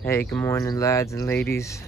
Hey, good morning, lads and ladies.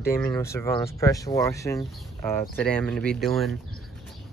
Damien with Servanos Pressure Washing. Uh, today I'm going to be doing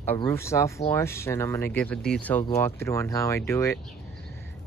a roof soft wash, and I'm going to give a detailed walkthrough on how I do it.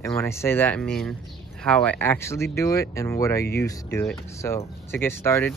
And when I say that, I mean how I actually do it and what I used to do it. So, to get started,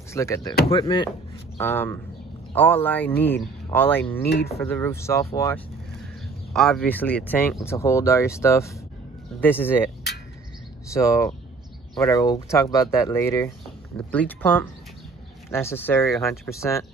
let's look at the equipment. Um, all I need, all I need for the roof soft wash, obviously a tank to hold all your stuff. This is it. So whatever, we'll talk about that later. The bleach pump, necessary 100%.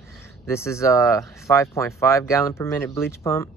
This is a 5.5 gallon per minute bleach pump.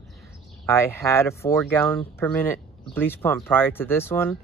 I had a four gallon per minute bleach pump prior to this one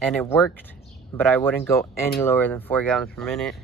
and it worked, but I wouldn't go any lower than four gallons per minute.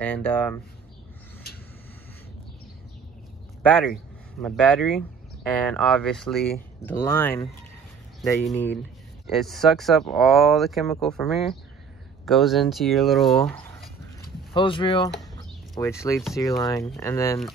And um, battery, my battery, and obviously the line that you need. It sucks up all the chemical from here goes into your little hose reel, which leads to your line, and then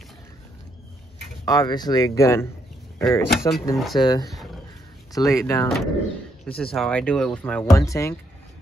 obviously a gun or something to to lay it down. This is how I do it with my one tank.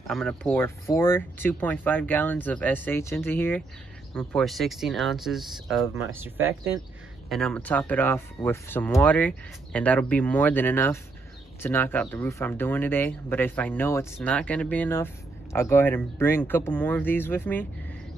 I'm gonna pour four 2.5 gallons of SH into here. I'm gonna pour 16 ounces of my surfactant and I'm gonna top it off with some water and that'll be more than enough to knock out the roof I'm doing today. But if I know it's not gonna be enough, I'll go ahead and bring a couple more of these with me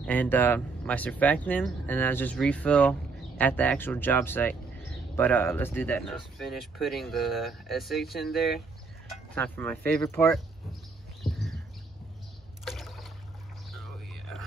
and uh, my surfactant and I'll just refill at the actual job site. But uh, let's do that now. Just finished putting the SH in there. Time for my favorite part. Oh yeah.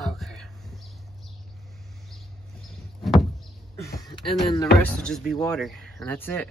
Okay. And then the rest will just be water and that's it.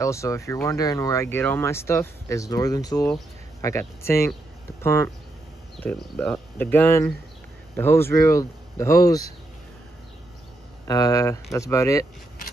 Also, if you're wondering where I get all my stuff, is Northern Tool. I got the tank, the pump, the, the, gun, the hose reel, the hose. Uh, that's about it.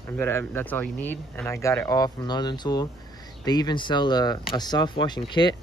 I'm gonna, that's all you need. And I got it all from Northern Tool. They even sell a, a soft washing kit,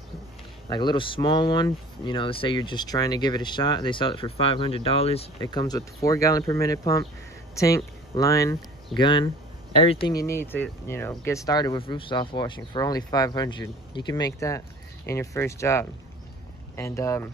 like a little small one. You know, say you're just trying to give it a shot. They sell it for $500. It comes with four gallon per minute pump, tank, line, gun, everything you need to you know get started with roof soft washing for only 500 you can make that in your first job. And um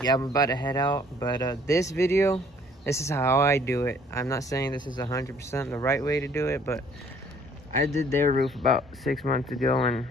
yeah i'm about to head out but uh this video this is how i do it. I'm not saying this is 100 percent the right way to do it but i did their roof about six months ago and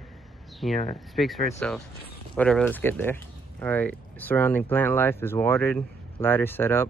you know it speaks for itself. Whatever let's get there. All right surrounding plant life is watered ladder set up.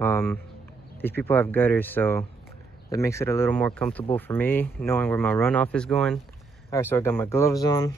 Um these people have gutters so that makes it a little more comfortable for me knowing where my runoff is going. All right so i got my gloves on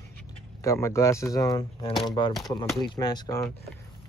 got my glasses on and i'm about to put my bleach mask on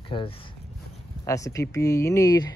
because that's the ppe you need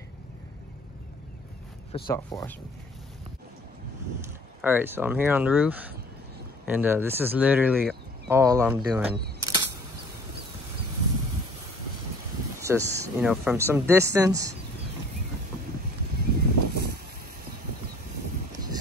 for soft washing. All right so i'm here on the roof and uh, this is literally all i'm doing. Just you know from some distance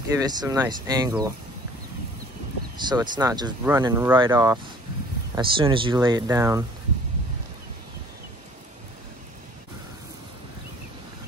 give it some nice angle so it's not just running right off as soon as you lay it down.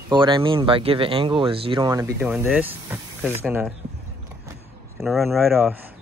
But what I mean by give it angle is you don't want to be doing this because it's gonna gonna run right off,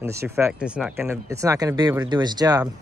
and the surfactant's not gonna it's not gonna be able to do its job.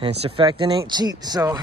And surfactant ain't cheap, so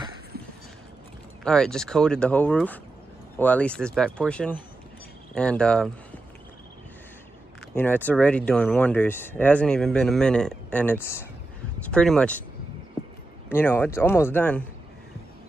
all right, just coated the whole roof, well at least this back portion, and. Uh, you know, it's already doing wonders. It hasn't even been a minute and it's it's pretty much, you know, it's almost done.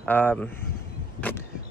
Um,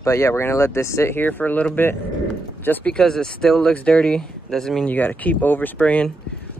but yeah, we're gonna let this sit here for a little bit. Just because it still looks dirty doesn't mean you gotta keep overspraying.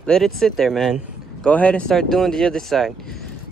Let it sit there, man. Go ahead and start doing the other side.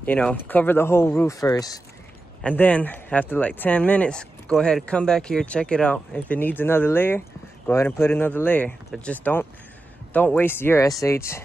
You know, cover the whole roof first. And then after like 10 minutes, go ahead and come back here, check it out. If it needs another layer, go ahead and put another layer. But just don't don't waste your SH,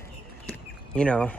you know,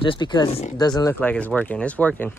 just because it doesn't look like it's working. It's working.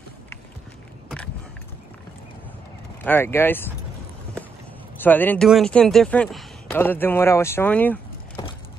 All right, guys. So I didn't do anything different other than what I was showing you.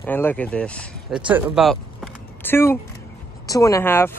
And look at this. It took about two, two and a half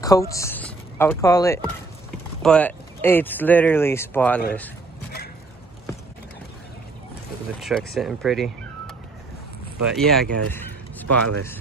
coats, I would call it. But it's literally spotless. The truck sitting pretty. But yeah, guys, spotless.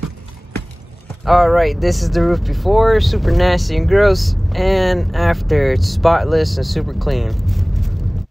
All right, this is the roof before, super nasty and gross, and after, it's spotless and super clean.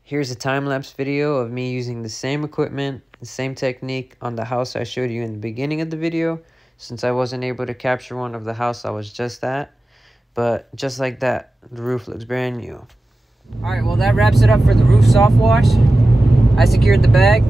Here's a time-lapse video of me using the same equipment, the same technique on the house I showed you in the beginning of the video, since I wasn't able to capture one of the house I was just at. But just like that, the roof looks brand new. All right, well that wraps it up for the roof soft wash. I secured the bag.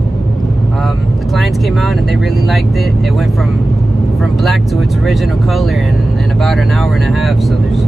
Um, the clients came out and they really liked it. It went from from black to its original color in, in about an hour and a half. So there's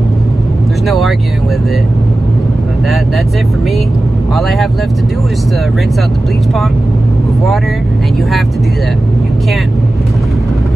there's no arguing with it. But that that's it for me. All I have left to do is to rinse out the bleach pump with water, and you have to do that. You can't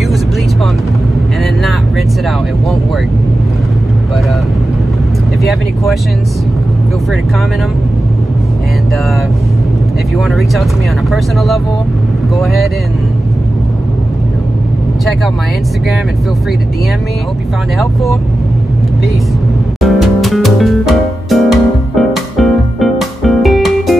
use a bleach pump and then not rinse it out. It won't work. But uh, if you have any questions, feel free to comment them. And uh, if you want to reach out to me on a personal level, go ahead and check out my Instagram and feel free to DM me. I hope you found it helpful. Peace.